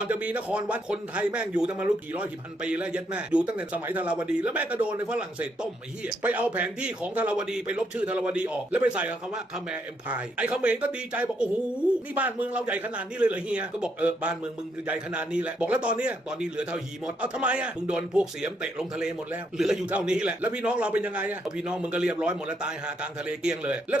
มันจะมีนครวัดคนไทยแม่งอยู่ตั้งมารู้กี่ร้อยกี่พันปีแล้วย็ดแม่อยู่ตั้งแต่สมัยธาราวดี แล้วแม่ก็โดนในฝรั่งเศสต้มไอ้เหี้ยไปเอาแผนที่ของธาราวดีไปลบชื่อธาราวดีออก แล้วไปใส่คำว่าคาแมร์เอ็มพายไอ้คเมรก็ดีใจบอกโอ้โหนี่บ้านเมืองเราใหญ่ขนาดนี้เลยเหรอเฮียก็บอกเออบ้านเมืองมึงใหญ่ขนาดนี้แหละบอกแล้วตอนเนี้ยตอนนี้เหลือเท่าหีหมดเอาทำไมอะมึงโดนพวกเสียมเตะลงทะเลหมดแล้วเหลืออยู่เท่านี้แหละแล้วพี่น้องเราเป็นยังไงอะพี่น้องมึงก็เรียบร้อยหมดแล้วตายหากลางทะเลเกลี้ยงเลยแล้ว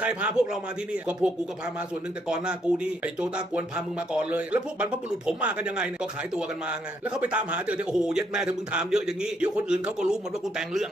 ใครพาพวกเรามาที่นี่ก็พวกกูก็พามาส่วนหนึ่งแต่ก่อนหน้ากูนี่ไอ้โจตากวนพามึงมาก่อนเลยแล้วพวกบรรพบุรุษผมมากันยังไงเนี่ยก็ขายตัวกันมาไงแล้วเขาไปตามหาเจอจอโอ้โหเย็ดแม่ถ้ามึงถามเยอะอย่างนี้เดี๋ยวคนอื่นเขาก็รู้หมดว่ากูแต่งเรื่อง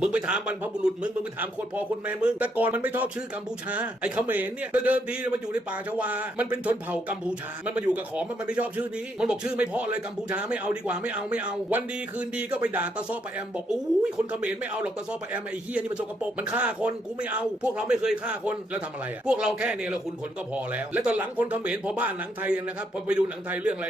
มึงไปถามบรรพบุรุษมึงมึงไปถามคนพ่อคนแม่มึงแต่ก่อนมันไม่ชอบชื่อกัมพูชาไอ้เขมรเนี่ยเดิมทีมันอยู่ในป่าชวา มันเป็นชนเผ่ากัมพูชา มันมาอยู่กับขอมมันไม่ชอบชื่อนี้ มันบอกชื่อไม่พราะเลยกัมพูชาไม่เอาดีกว่าไม่เอาไม่เอา วันดีคืนดีก็ไปด่าตาซ้อปะแอมบอกอุ้ยคนเขมรไม่เอาหรอกตาซ้อปะแอมไอ้เฮียนี่มันสกปรกมันฆ่าคนกูไม่เอา พวกเราไม่เคยฆ่าคนแล้วทำอะไรอะพวกเราแค่เนี่ยเราคุณคนก็พอแล้ว และตอนหลังคนเขมรพอบ้านหนังไทยนะครับพอไปดูหนังไทยเรื่องอะไร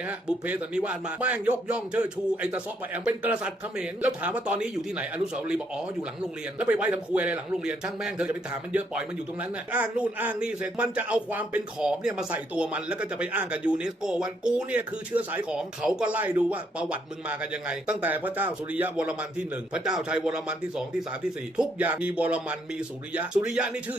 ฮะบพเพสันนิวาสมาแม่งยกย่องเชิดชูไอ้ตาซอปะแอมเป็นกษัตริย์เขมรแล้วถามว่าตอนนี้อยู่ที่ไหนอนุสาวรีย์บอกอ๋ออยู่หลังโรงเรียนแล้วไปไว้ทำครัวอะไรหลังโรงเรียนช่างแม่งเธอจะไปถามมันเยอะปล่อยมันอยู่ตรงนั้นน่ะอ้างนู่นอ้างนี่เสร็จมันจะเอาความเป็นขอมเนี่ยมาใส่ตัวมัน แล้วก็จะไปอ้างกับยูเนสโกวันกูเนี่ยคือเชื้อสายของเขาก็ไล่ดูว่าประวัติมึงมากันยังไง ตั้งแต่พระเจ้าสุริยะวรมันที่หนึ่งพระเจ้าชัยวรมันที่สองที่สามที่สี่ทุกอย่างมีวรมันมีสุริยะ สุริยะนี่ชื่อ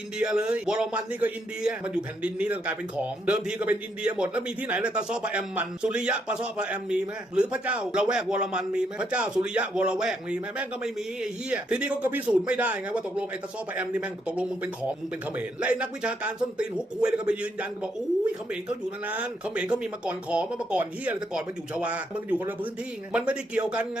อินเดียเลยวรมันนี่ก็อินเดียมันอยู่แผ่นดินนี้แล้วกลายเป็นของเดิมทีก็เป็นอินเดียหมดแล้วมีที่ไหนเลยตาซอปะแอมมันสุริยะปะซอปะแอมมีไหมหรือพระเจ้าละแวกวรมันมีไหมพระเจ้าสุริยะวรแวกมีไหมแม่งก็ไม่มีไอ้เหี้ยทีนี้เขาก็พิสูจน์ไม่ได้ไงว่าตกลงไอ้ตาซอปะแอมนี่แม่งตกลงมึงเป็นของมึงเป็นเขมรและนักวิชาการส้นตีนหัวคุยแล้วก็ไปยืนยันก็บอกอุ้ยเขมรเขาอยู่นานๆเขมรเขามีมาก่อนขอมามาก่อนเหี้ยอะไรแต่ก่อนมันอยู่ชวามันอยู่คนละพื้นที่ไงมันไม่ได้เกี่ยวกันไ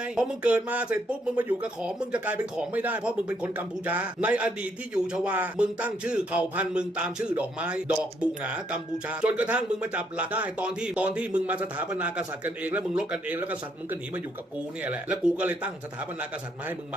งพอมึงเกิดมาเสร็จปุ๊บมึงมาอยู่กับขอมมึงจะกลายเป็นของไม่ได้เพราะมึงเป็นคนกัมพูชา ในอดีตที่อยู่ชวา มึงตั้งชื่อเผ่าพันธุ์มึงตามชื่อดอกไม้ ดอกบุหงากัมพูชา จนกระทั่งมึงมาจับหลักได้ตอนที่ตอนที่มึงมาสถาปนากษัตริย์กันเองแล้วมึงลบกันเองแล้วกษัตริย์มึงก็หนีมาอยู่กับกูเนี่ยแหละแล้วกูก็เลยตั้งสถาปนากษัตริย์มาให้มึงใหม่